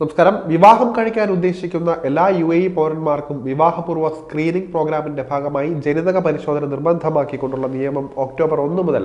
നമസ്കാരം. വിവാഹം കഴിക്കാൻ ഉദ്ദേശിക്കുന്ന എല്ലാ യു എ പൗരന്മാർക്കും വിവാഹപൂർവ സ്ക്രീനിംഗ് പ്രോഗ്രാമിന്റെ ഭാഗമായി ജനിതക പരിശോധന നിർബന്ധമാക്കിക്കൊണ്ടുള്ള നിയമം ഒക്ടോബർ ഒന്ന് മുതൽ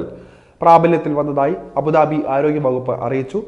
പ്രാബല്യത്തിൽ വന്നതായി അബുദാബി ആരോഗ്യ വകുപ്പ് അറിയിച്ചു.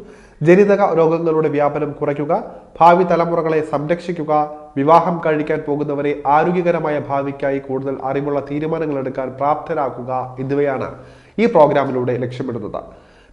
ജനിതക രോഗങ്ങളുടെ വ്യാപനം കുറയ്ക്കുക ഭാവി തലമുറകളെ സംരക്ഷിക്കുക വിവാഹം കഴിക്കാൻ പോകുന്നവരെ ആരോഗ്യകരമായ ഭാവിക്കായി കൂടുതൽ അറിവുള്ള തീരുമാനങ്ങൾ എടുക്കാൻ പ്രാപ്തരാക്കുക എന്നിവയാണ് ഈ പ്രോഗ്രാമിലൂടെ ലക്ഷ്യമിടുന്നത്.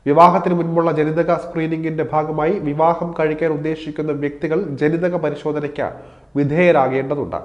വിവാഹത്തിന് മുൻപുള്ള ജനിതക സ്ക്രീനിംഗിന്റെ ഭാഗമായി വിവാഹം കഴിക്കാൻ ഉദ്ദേശിക്കുന്ന വ്യക്തികൾ ജനിതക പരിശോധനയ്ക്ക് വിധേയരാകേണ്ടതുണ്ട്.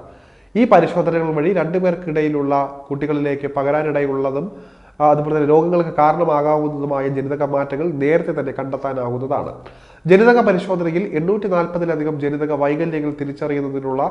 ഈ പരിശോധനകൾ വഴി രണ്ടുപേർക്കിടയിലുള്ള കുട്ടികളിലേക്ക് പകരാനിടയുള്ളതും അതുപോലെ തന്നെ രോഗങ്ങൾക്ക് കാരണമാകാവുന്നതുമായ ജനിതക മാറ്റങ്ങൾ നേരത്തെ തന്നെ കണ്ടെത്താനാവുന്നതാണ് ജനിതക പരിശോധനയിൽ എണ്ണൂറ്റി നാൽപ്പതിലധികം ജനിതക വൈകല്യങ്ങൾ തിരിച്ചറിയുന്നതിനുള്ള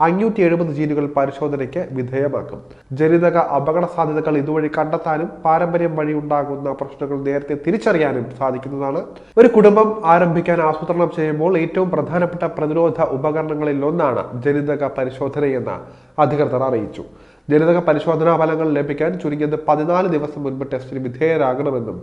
അഞ്ഞൂറ്റി എഴുപത് ജീനുകൾ പരിശോധനയ്ക്ക് വിധേയമാക്കും. ജനിതക അപകട സാധ്യതകൾ ഇതുവഴി കണ്ടെത്താനും പാരമ്പര്യം വഴി ഉണ്ടാകുന്ന പ്രശ്നങ്ങൾ നേരത്തെ തിരിച്ചറിയാനും സാധിക്കുന്നതാണ്. ഒരു കുടുംബം ആരംഭിക്കാൻ ആസൂത്രണം ചെയ്യുമ്പോൾ ഏറ്റവും പ്രധാനപ്പെട്ട പ്രതിരോധ ഉപകരണങ്ങളിൽ ഒന്നാണ് ജനിതക പരിശോധനയെന്ന് അധികൃതർ അറിയിച്ചു. ജനിതക പരിശോധനാ ഫലങ്ങൾ ലഭിക്കാൻ ചുരുങ്ങിയത് പതിനാല് ദിവസം മുൻപ് ടെസ്റ്റിന് വിധേയരാകണമെന്നും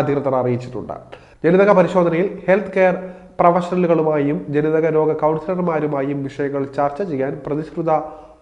അധികൃതർ അറിയിച്ചിട്ടുണ്ട്. ജനിതക പരിശോധനയിൽ ഹെൽത്ത് കെയർ പ്രൊഫഷണലുകളുമായും ജനിതക രോഗ കൗൺസിലർമാരുമായും വിഷയങ്ങൾ ചർച്ച ചെയ്യാൻ പ്രതിശ്രുത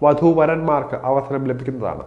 വധൂവരന്മാർക്ക് അവസരം ലഭിക്കുന്നതാണ്.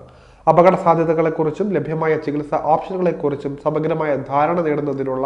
അപകട സാധ്യതകളെക്കുറിച്ചും ലഭ്യമായ ചികിത്സാ ഓപ്ഷനുകളെക്കുറിച്ചും സമഗ്രമായ ധാരണ നേടുന്നതിനുള്ള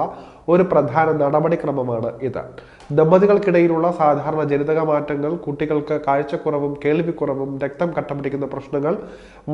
ഒരു പ്രധാന നടപടിക്രമമാണ് ഇത്. ദമ്പതികൾക്കിടയിലുള്ള സാധാരണ ജനിതക മാറ്റങ്ങൾ കുട്ടികൾക്ക് കാഴ്ചക്കുറവും കേൾവിക്കുറവും രക്തം കട്ടം പിടിക്കുന്ന പ്രശ്നങ്ങൾ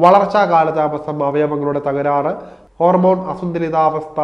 വളർച്ചാ കാലതാമസം അവയവങ്ങളുടെ തകരാറ് ഹോർമോൺ അസന്തുലിതാവസ്ഥ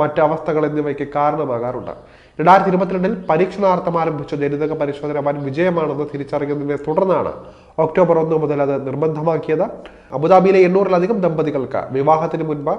മറ്റ് അവസ്ഥകൾ എന്നിവയ്ക്ക് കാരണമാകാറുണ്ട്. രണ്ടായിരത്തി ഇരുപത്തിരണ്ടിൽ പരീക്ഷണാർത്ഥം ആരംഭിച്ച ജനിതക പരിശോധന വൻ വിജയമാണെന്ന് തിരിച്ചറിഞ്ഞതിനെ തുടർന്നാണ് ഒക്ടോബർ ഒന്ന് മുതൽ അത് നിർബന്ധമാക്കിയത്. അബുദാബിയിലെ എണ്ണൂറിലധികം ദമ്പതികൾക്ക് വിവാഹത്തിന് മുൻപ്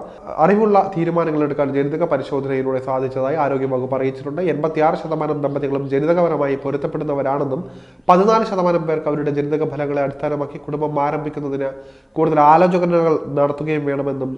അറിവുള്ള തീരുമാനങ്ങൾ എടുക്കാൻ ജനിതക പരിശോധനയിലൂടെ സാധിച്ചതായി ആരോഗ്യവകുപ്പ് അറിയിച്ചിട്ടുണ്ട്. എൺപത്തിയാറ് ശതമാനം ദമ്പതികളും ജനിതകപരമായി പൊരുത്തപ്പെടുന്നവരാണെന്നും പതിനാല് ശതമാനം പേർക്ക് അവരുടെ ജനിതക ഫലങ്ങളെ അടിസ്ഥാനമാക്കി കുടുംബം ആരംഭിക്കുന്നതിന് കൂടുതൽ ആലോചനകൾ നടത്തുകയും വേണമെന്നും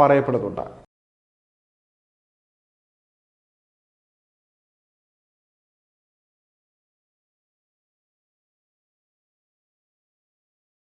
പറയപ്പെടുന്നുണ്ട്.